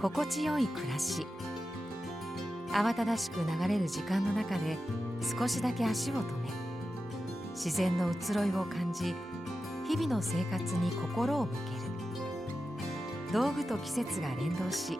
心地よい暮らし。慌ただしく流れる時間の中で少しだけ足を止め自然の移ろいを感じ日々の生活に心を向ける。道具と季節が連動し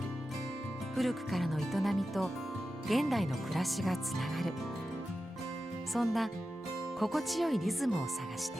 古くからの営みと現代の暮らしがつながる。そんな心地よいリズムを探して。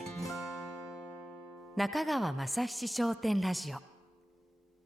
中川正七商店ラジオ。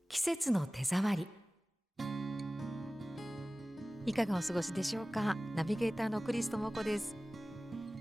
季節の手触り。いかがお過ごしでしょうか？ナビゲーターのクリストモコです。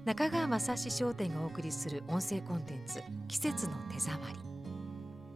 中川正史商店がお送りする音声コンテンツ季節の手触り。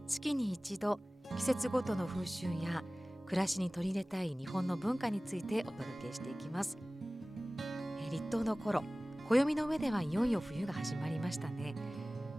月に一度季節ごとの風習や暮らしに取り入れたい日本の文化についてお届けしていきます。立冬の頃暦の上ではいよいよ冬が始まりましたね。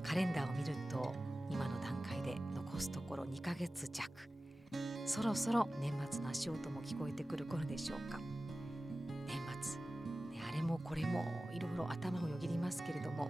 カレンダーを見ると今の段階で残すところ2ヶ月弱。そろそろ年末の足音も聞こえてくる頃でしょうか。年末、ね、あれもこれもいろいろ頭をよぎりますけれども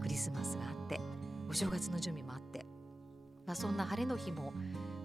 クリスマスがあってお正月の準備もあって、まあ、そんな晴れの日も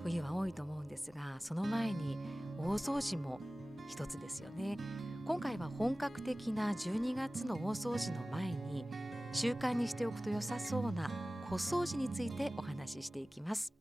冬は多いと思うんですがその前に大掃除も一つですよね。今回は本格的な12月の大掃除の前に習慣にしておくと良さそうな小掃除についてお話ししていきます。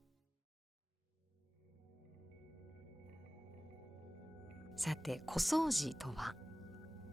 さて小掃除とは？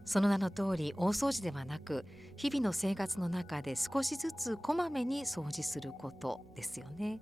その名の通り大掃除ではなく日々の生活の中で少しずつこまめに掃除することですよね。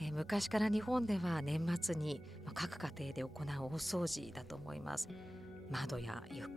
え昔から日本では年末に各家庭で行う大掃除だと思います。窓や床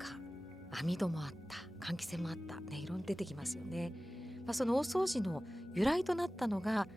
網戸もあった換気扇もあったねいろん出てきますよね、まあ、その大掃除の由来となったのが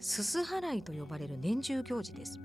すす払いと呼ばれる年中行事です。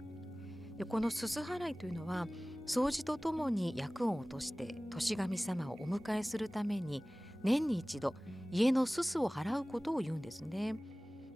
でこのすす払いというのは掃除とともに厄を落として年神様をお迎えするために年に一度家のすすを払うことを言うんですね。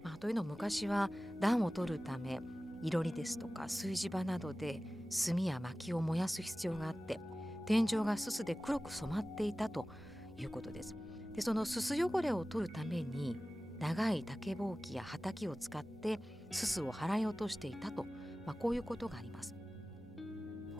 まあ、というのも昔は暖を取るためいろりですとか炊事場などで炭や薪を燃やす必要があって天井がすすで黒く染まっていたということです。でそのすす汚れを取るために長い竹ぼうきや畑を使ってすすを払い落としていたと、まあ、こういうことがあります。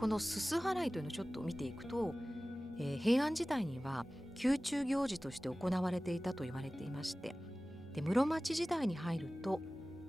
このすす払いというのをちょっと見ていくと、えー、平安時代には宮中行事として行われていたと言われていましてで室町時代に入ると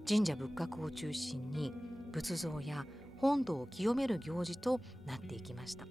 神社仏閣を中心に仏像や本堂を清める行事となっていきました。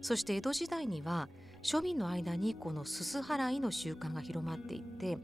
そして江戸時代には庶民の間にこのすす払いの習慣が広まっていて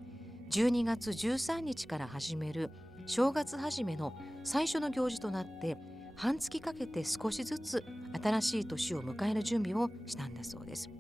12月13日から始める正月始めの最初の行事となって半月かけて少しずつ新しい年を迎える準備をしたんだそうです。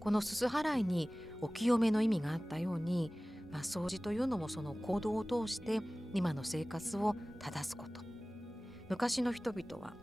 このすす払いにお清めの意味があったようにまあ、掃除というのもその行動を通して今の生活を正すこと昔の人々は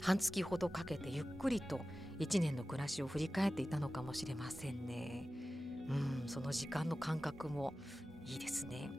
半月ほどかけてゆっくりと一年の暮らしを振り返っていたのかもしれませんね。うんその時間の感覚もいいですね。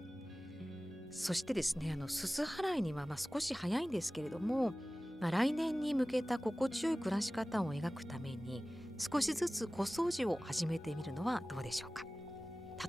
そしてですねあのすす払いにはま少し早いんですけれども、まあ、来年に向けた心地よい暮らし方を描くために少しずつ小掃除を始めてみるのはどうでしょうか。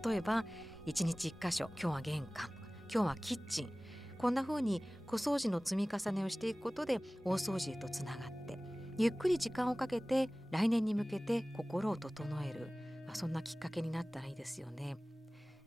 例えば1日1箇所今日は玄関今日はキッチンこんな風に小掃除の積み重ねをしていくことで大掃除へとつながってゆっくり時間をかけて来年に向けて心を整える、まあ、そんなきっかけになったらいいですよね。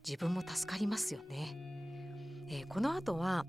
自分も助かりますよね、えー、この後は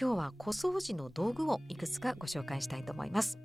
今日は小掃除の道具をいくつかご紹介したいと思います。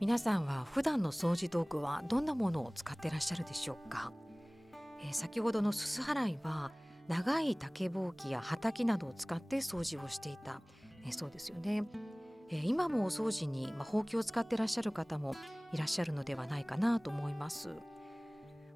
皆さんは普段の掃除道具はどんなものを使っていらっしゃるでしょうか、えー、先ほどのすす払いは長い竹ぼうきや畑などを使って掃除をしていた、えー、そうですよね、え、今もお掃除に、まあ、ほうきを使ってらっしゃる方もいらっしゃるのではないかなと思います。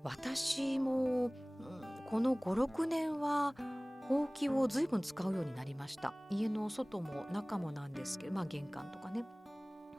私も、うん、この56年はほうきを随分使うようになりました。家の外も中もなんですけどまあ玄関とかね。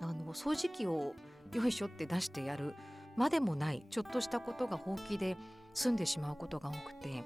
あの掃除機をよいしょって出してやるまでもないちょっとしたことがほうきで済んでしまうことが多くて。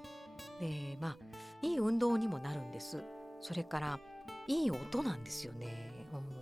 でまあいい運動にもなるんです。それからいい音なんですよね。もう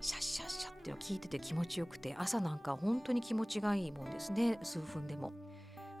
シャッシャッシャッっていうの聞いてて気持ちよくて朝なんか本当に気持ちがいいもんですね数分でも。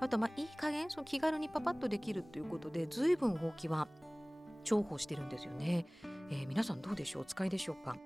あとまあいい加減その気軽にパパッとできるということで随分ほうきは重宝してるんですよね、えー、皆さんどうでしょう？お使いでしょうか？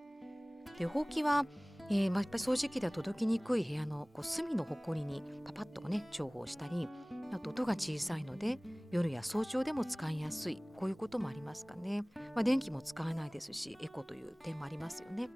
でほうきはえーまあ、やっぱり掃除機では届きにくい部屋のこう隅のほこりにパパッとね重宝したりあと音が小さいので夜や早朝でも使いやすい。こういうこともありますかね、まあ、電気も使わないですしエコという点もありますよね。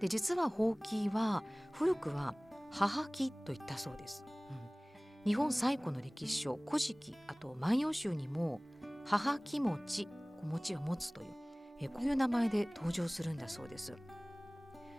で実はほうきは古くは母木と言ったそうです、うん、日本最古の歴史書古事記あと万葉集にも母木餅餅を持つというえこういう名前で登場するんだそうです。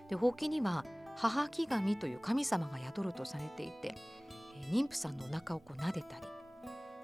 でほうきには母木神という神様が宿るとされていて妊婦さんのお腹をこう撫でたり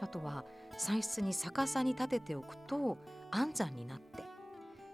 あとは産室に逆さに立てておくと安産になって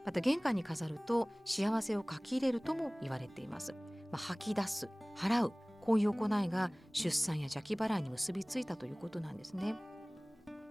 また玄関に飾ると幸せを書き入れるとも言われています、まあ、吐き出す払うこういう行いが出産や邪気払いに結びついたということなんですね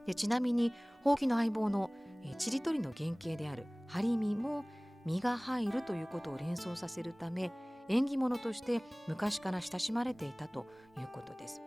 でちなみにほうきの相棒のちりとりの原型であるハリミも身が入るということを連想させるため縁起物として昔から親しまれていたということです。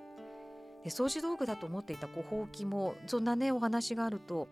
で掃除道具だと思っていたこうほうきもそんなねお話があると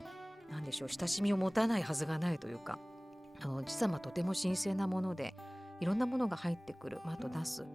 何でしょう親しみを持たないはずがないというかあの実はまあとても神聖なものでいろんなものが入ってくる、まあ、あと出す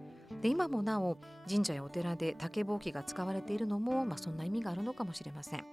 で今もなお神社やお寺で竹ぼうきが使われているのも、まあ、そんな意味があるのかもしれません。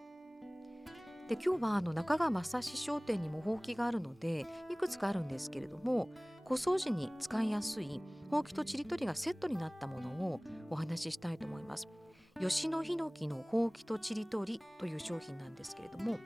で今日はあの中川正史商店にもほうきがあるのでいくつかあるんですけれども小掃除に使いやすいほうきとちりとりがセットになったものをお話ししたいと思います。吉野ヒノキのほうきとちりとりという商品なんですけれども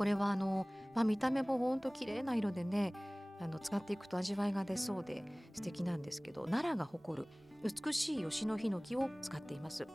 これはあの、まあ、見た目もほんと綺麗な色でねあの使っていくと味わいが出そうで素敵なんですけど奈良が誇る美しい吉野ヒノキを使っています。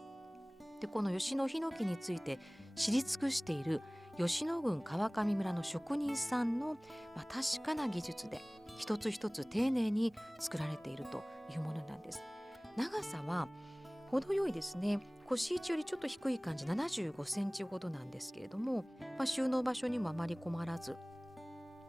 でこの吉野ヒノキについて知り尽くしている吉野郡川上村の職人さんの、まあ、確かな技術で一つ一つ丁寧に作られているというものなんです。長さは程よいですね腰位置よりちょっと低い感じ75センチほどなんですけれども、まあ、収納場所にもあまり困らず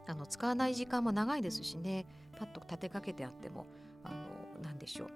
あの使わない時間も長いですしねパッと立てかけてあってもあの何でしょう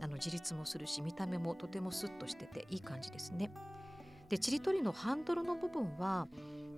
あの自立もするし見た目もとてもスッとしてていい感じですね。でちりとりのハンドルの部分は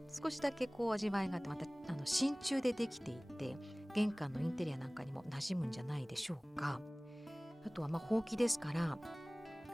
少しだけこう味わいがあってまたあの真鍮でできていて玄関のインテリアなんかにも馴染むんじゃないでしょうかあとはまあほうきですから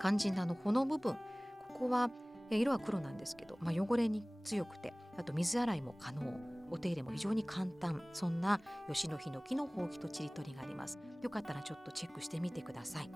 肝心なの穂の部分。ここは色は黒なんですけど、まあ、汚れに強くてあと水洗いも可能。お手入れも非常に簡単。そんな吉野ヒノキのほうきとちりとりがあります。よかったらちょっとチェックしてみてください。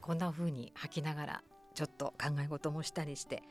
こんな風に吐きながらちょっと考え事もしたりして、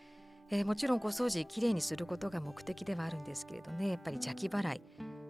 えー、もちろん小掃除きれいにすることが目的ではあるんですけれどね。やっぱり邪気払い。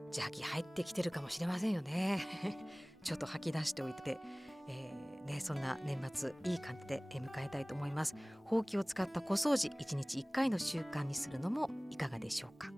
邪気入ってきてるかもしれませんよね。ちょっと吐き出しておいて、えー、ね、そんな年末いい感じで迎えたいと思います。ほうきを使った小掃除1日1回の習慣にするのもいかがでしょうか？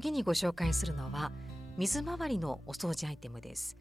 次にご紹介するのは水回りのお掃除アイテムです。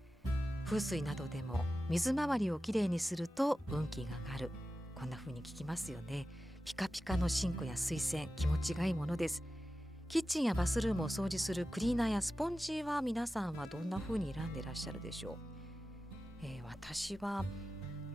風水などでも水回りをきれいにすると運気が上がる。こんな風に聞きますよね。ピカピカのシンクや水栓気持ちがいいものです。キッチンやバスルームを掃除するクリーナーやスポンジは皆さんはどんな風に選んでいらっしゃるでしょう、えー、私は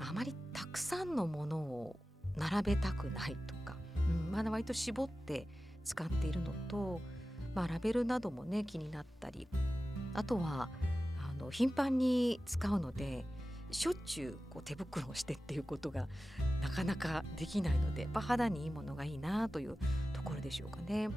あまりたくさんのものを並べたくないとか、うん、まだ割と絞って使っているのとまあ、ラベルなどもね気になったりあとはあの頻繁に使うのでしょっちゅうこう手袋をしてっていうことがなかなかできないので、まあ、肌にいいものがいいなというところでしょうかね。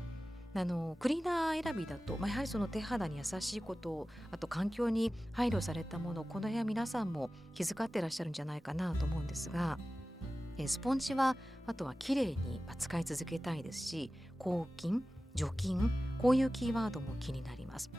あのクリーナー選びだと、まあ、やはりその手肌に優しいことあと環境に配慮されたものこの部屋皆さんも気遣ってらっしゃるんじゃないかなと思うんですがスポンジはあとはきれいに使い続けたいですし抗菌除菌こういうキーワードも気になります。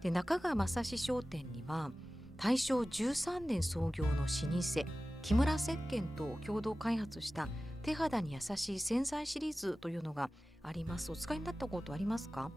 で中川正史商店には大正13年創業の老舗木村石鹸と共同開発した手肌に優しい洗剤シリーズというのがあります。お使いになったことありますか？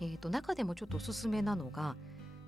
えーと、中でもちょっとおすすめなのが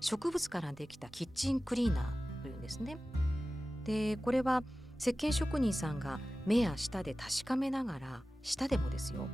植物からできたキッチンクリーナーというんですね。でこれは石鹸職人さんが目や舌で確かめながら舌でもですよ。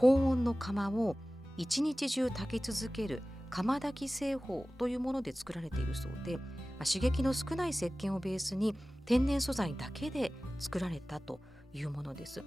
高温の釜を一日中炊き続ける釜炊き製法というもので作られているそうで、まあ、刺激の少ない石鹸をベースに天然素材だけで作られたというものです。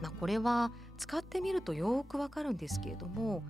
まあ、これは使ってみるとよくわかるんですけれども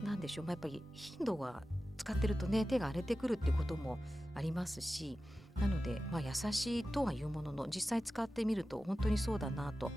何でしょう、まあ、やっぱり頻度が使ってるとね手が荒れてくるってこともありますしなので、まあ、優しいとはいうものの実際使ってみると本当にそうだなと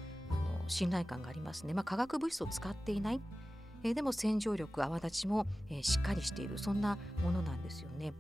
信頼感がありますね。まあ、化学物質を使っていないえー、でも洗浄力泡立ちも、えー、しっかりしているそんなものなんですよね。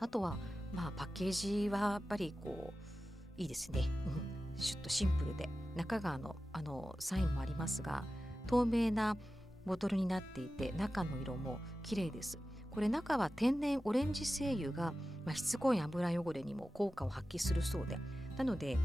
あとは、まあ、パッケージはやっぱりこういいですね、うん、シュッとシンプルで中側のあのサインもありますが透明なボトルになっていて中の色も綺麗です。これ中は天然オレンジ精油が、まあ、しつこい油汚れにも効果を発揮するそうでなので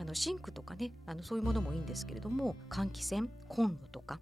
あのシンクとかねあのそういうものもいいんですけれども換気扇コンロとか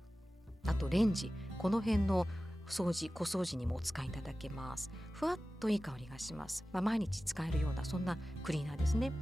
あとレンジこの辺の掃除小掃除にもお使いいただけます。ふわっといい香りがします、まあ、毎日使えるようなそんなクリーナーですね。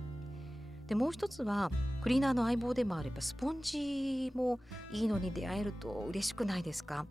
でもう一つはクリーナーの相棒でもあるスポンジもいいのに出会えると嬉しくないですか？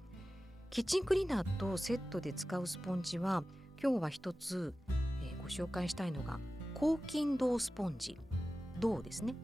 キッチンクリーナーとセットで使うスポンジは今日は一つ、えー、ご紹介したいのが抗菌銅スポンジ。銅ですね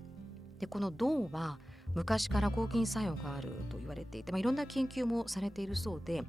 でこの銅は昔から抗菌作用があると言われていて、まあ、いろんな研究もされているそうで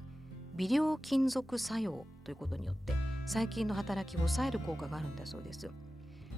微量金属作用ということによって細菌の働きを抑える効果があるんだそうです。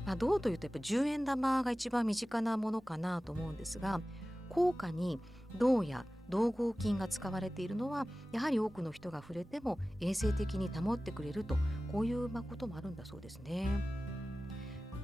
まあ、銅というとやっぱ10円玉が一番身近なものかなと思うんですが効果に銅や銅合金が使われているのはやはり多くの人が触れても衛生的に保ってくれるとこういうこともあるんだそうですね。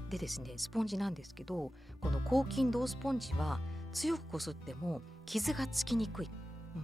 でですねスポンジなんですけどこの抗菌銅スポンジは強くこすっても傷がつきにくい、うん、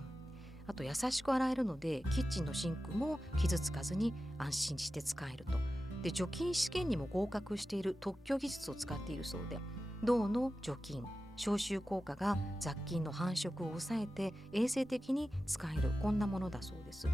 あと優しく洗えるのでキッチンのシンクも傷つかずに安心して使えると。で除菌試験にも合格している特許技術を使っているそうで銅の除菌消臭効果が雑菌の繁殖を抑えて衛生的に使えるこんなものだそうです、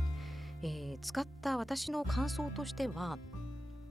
えー、使った私の感想としては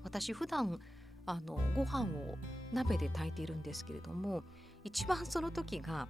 私普段あのご飯を鍋で炊いているんですけれども一番その時が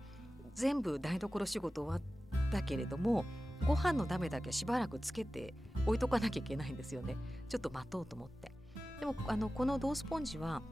全部台所仕事終わったけれどもご飯の鍋だけしばらくつけて置いとかなきゃいけないんですよねちょっと待とうと思ってでもあのこの銅スポンジは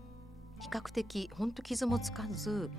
比較的ほんと傷もつかず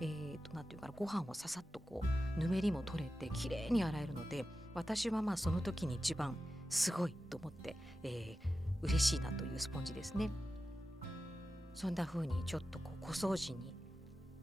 えーと、なていうかなご飯をささっとこうぬめりも取れてきれいに洗えるので私はまあその時に一番すごいと思って、えー、嬉しいなというスポンジですね。そんな風にちょっとこう小掃除に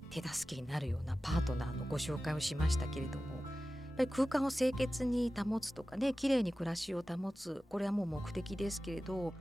手助けになるようなパートナーのご紹介をしましたけれどもやっぱり空間を清潔に保つとかね綺麗に暮らしを保つこれはもう目的ですけれど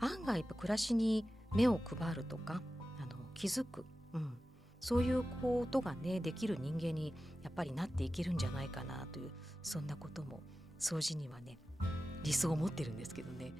案外やっぱ暮らしに目を配るとかあの気づく、うん、そういうことがねできる人間にやっぱりなっていけるんじゃないかなというそんなことも掃除にはね理想を持ってるんですけどね。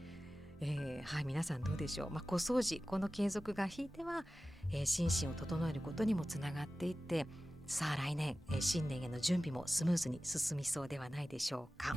えー、はい皆さんどうでしょう、まあ、小掃除この継続がひいては、えー、心身を整えることにもつながっていってさあ来年、えー、新年への準備もスムーズに進みそうではないでしょうか。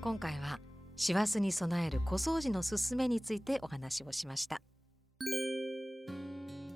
今回は師走に備える小掃除のすすめについてお話をしました。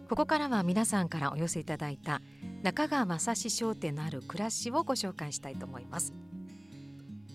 ここからは皆さんからお寄せいただいた中川正史商店のある暮らしをご紹介したいと思います。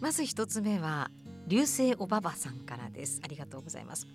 まず一つ目は流星おばばさんからです。ありがとうございます。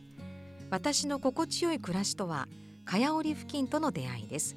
私の心地よい暮らしとはかやおり付近との出会いです。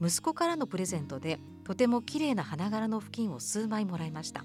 息子からのプレゼントでとても綺麗な花柄の布巾を数枚もらいました。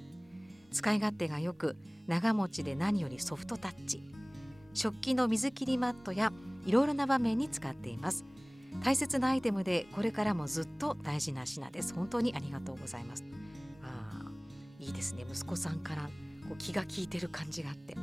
使い勝手が良く長持ちで何よりソフトタッチ。食器の水切りマットやいろいろな場面に使っています。大切なアイテムでこれからもずっと大事な品です。本当にありがとうございます。あいいですね。息子さんからこう気が利いてる感じがあって。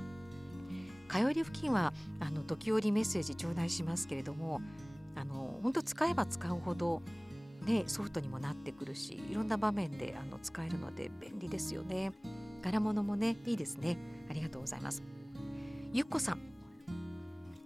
通いり付近はあの時折メッセージ頂戴しますけれどもあの本当使えば使うほど、ね、ソフトにもなってくるしいろんな場面であの使えるので便利ですよね。柄物もねいいですね。ありがとうございます。ゆっこさん、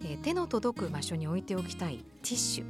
えー、手の届く場所に置いておきたいティッシュ。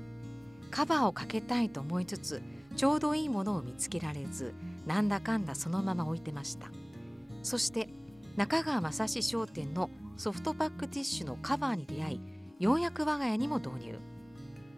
カバーをかけたいと思いつつちょうどいいものを見つけられずなんだかんだそのまま置いてました。そして中川政七商店のソフトパックティッシュのカバーに出会いようやく我が家にも導入。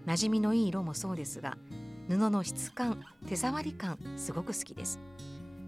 馴染みのいい色もそうですが布の質感手触り感すごく好きです。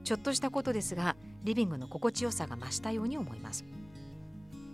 ちょっとしたことですがリビングの心地よさが増したように思います。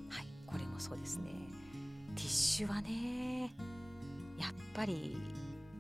はいこれもそうですね。ティッシュはねやっぱり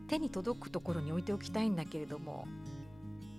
手に届くところに置いておきたいんだけれども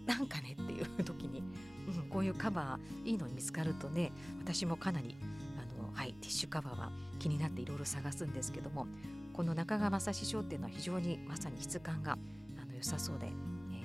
なんかねっていう時に、うん、こういうカバーいいのに見つかるとね私もかなりあの、はい、ティッシュカバーは気になっていろいろ探すんですけどもこの中川正史商店のは非常にまさに質感があの良さそうで、え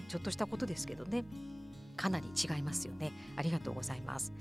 ー、ちょっとしたことですけどねかなり違いますよね。ありがとうございます。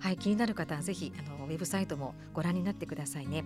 はい気になる方はぜひあのウェブサイトもご覧になってくださいね。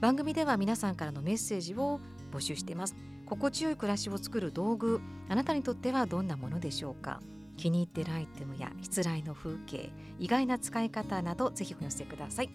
番組では皆さんからのメッセージを募集しています。心地よい暮らしを作る道具あなたにとってはどんなものでしょうか？気に入っているアイテムや失礼の風景意外な使い方などぜひお寄せください。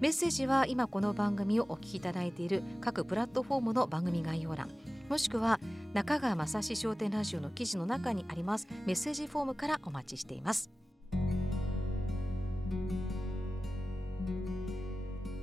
メッセージは今この番組をお聞きいただいている各プラットフォームの番組概要欄もしくは中川雅史商店ラジオの記事の中にありますメッセージフォームからお待ちしています。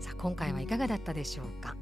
さあ今回はいかがだったでしょうか？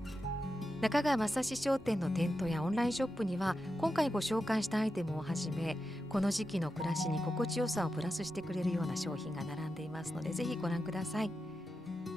中川雅史商店の店頭やオンラインショップには今回ご紹介したアイテムをはじめこの時期の暮らしに心地よさをプラスしてくれるような商品が並んでいますのでぜひご覧ください。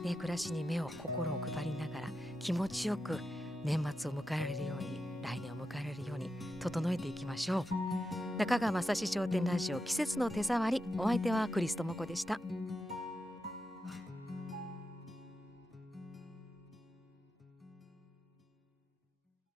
ね、暮らしに目を心を配りながら気持ちよく年末を迎えられるように来年を迎えられるように整えていきましょう中川雅史商店ラジオ季節の手触りお相手はクリストモコでした。